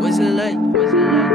Was it like? Was it like?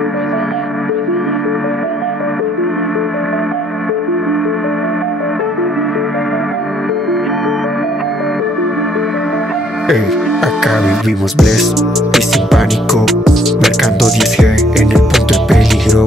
Ey, acá vivimos bless y sin pánico Mercando 10G en el punto de peligro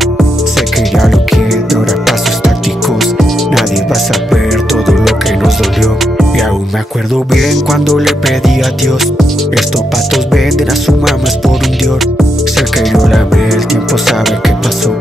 me acuerdo bien cuando le pedí a Dios. Estos patos venden a su mamá por un dior Sé que yo la amé, el tiempo sabe qué pasó.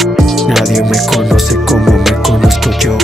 Nadie me conoce como me conozco yo.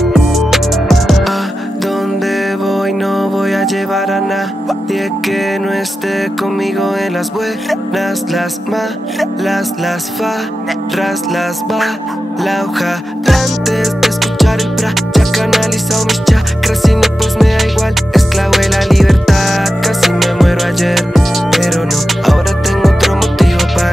A donde voy no voy a llevar a nadie que no esté conmigo en las buenas, las malas, las farras, las va, la hoja.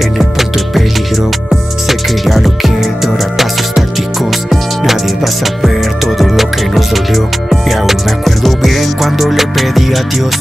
En el punto de peligro. Sé que ya lo quiero, ahora pasos tácticos. Nadie va a saber todo lo que nos dolió. Y aún me acuerdo bien cuando le pedí a Dios.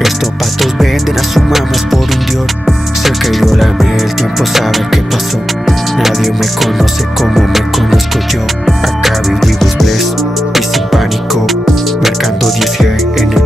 Estos patos venden a su mamá es por un dior Sé que yo la amé, el tiempo sabe qué pasó. Nadie me conoce como me conozco yo. Acá vivimos bless y sin pánico. Mercando 10G en el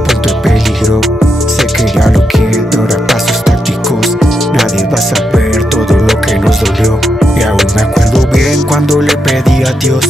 cuando le pedí a Dios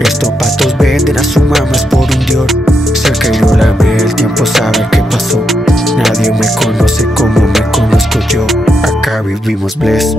Estos patos venden a su mamá es por un dior Sé que yo la amé, el tiempo sabe qué pasó. Nadie me conoce como me conozco yo. Acá vivimos bless